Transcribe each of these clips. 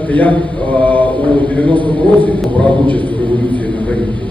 Знаєте, я е, у 90-му році брав участь у революції на Гаїті,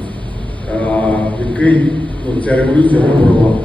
е, який ну, ця революція виборола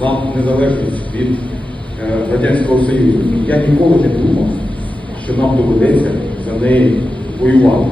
нам незалежність від е, Радянського Союзу. Я ніколи не думав, що нам доведеться за неї воювати.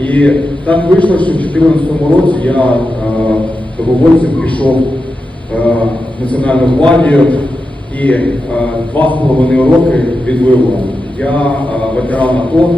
І так вийшло, що в 2014 році я добровольцем пішов в Національну гвардію і е, два з половиною роки відвоював. Я е, ветеран АТО,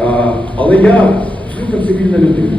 е, але я абсолютно цивільна людина.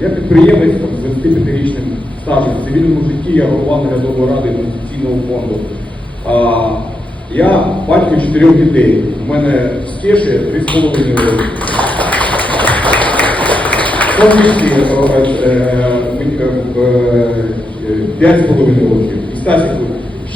Я підприємець з 25-річним стажем в цивільному житті, я голова наглядової ради інвестиційного фонду. Я батько чотирьох дітей. У мене з Кеші 3,5 роки. Комісі п'ять з половиною років, і Стасіку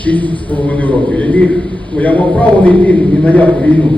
шість з половиною років. Я міг, ну я мав право не йти ні на яку війну,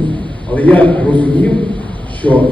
але я розумів, що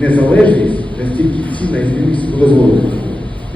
незалежність настільки цінна і змінність буде згодом.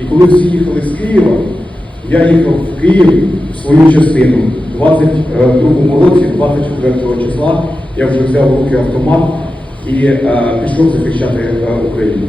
І коли всі їхали з Києва, я їхав в Київ в свою частину. У 22 році, 24 числа, я вже взяв в руки автомат і е, пішов захищати е, Україну.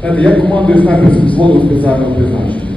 Знаєте, я командую снайперським взводом спеціального призначення.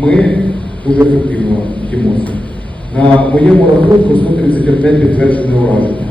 Ми дуже ефективно б'ємося. На моєму рахунку 135 підтверджене ураження.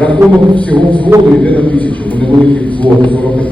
Рахунок всього взводу йде на тисячу, бо невеликий взвод, 41,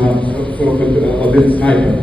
41 снайпер.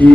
І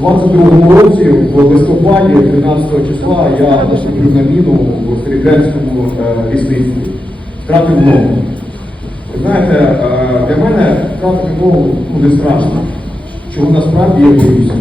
в 22-му році, в листопаді, 13 числа, я наступив на міну в Серебрянському е, лісництві. Втратив ногу. Ви знаєте, е, для мене втратити ногу ну, не страшно. Чого насправді я боюся,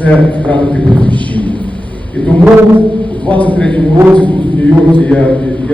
це втратити батьківщину. І тому у 23-му році тут в Нью-Йорку я,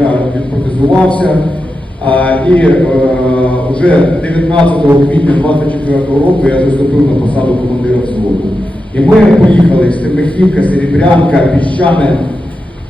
я відпротезувався, а, і е, вже 19 квітня 24 року я заступив на посаду командира взводу. І ми поїхали Степехівка, Серебрянка, Піщане.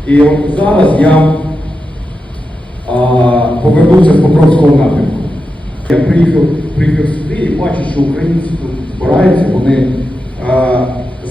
І зараз я а, повернувся з Покровського напрямку. Я приїхав, приїхав сюди і бачу, що українці тут збираються, вони а,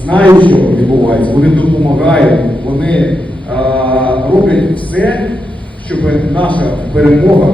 знають, що відбувається, вони допомагають, вони а, роблять все, щоб наша перемога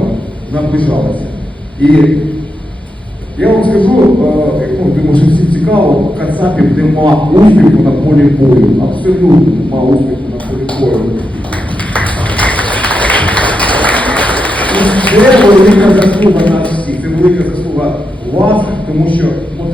наближалася. І я вам скажу, ну, тому що всім цікаво, Кацапів нема успіху на полі бою. Абсолютно нема успіху на полі бою. Це велика заслуга нас всіх, це велика заслуга вас, тому що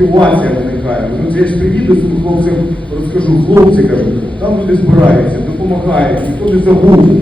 мотивація виникає. Ну, я ж приїду хлопцям, розкажу, хлопці кажу, там люди збираються, допомагають, ніхто не забув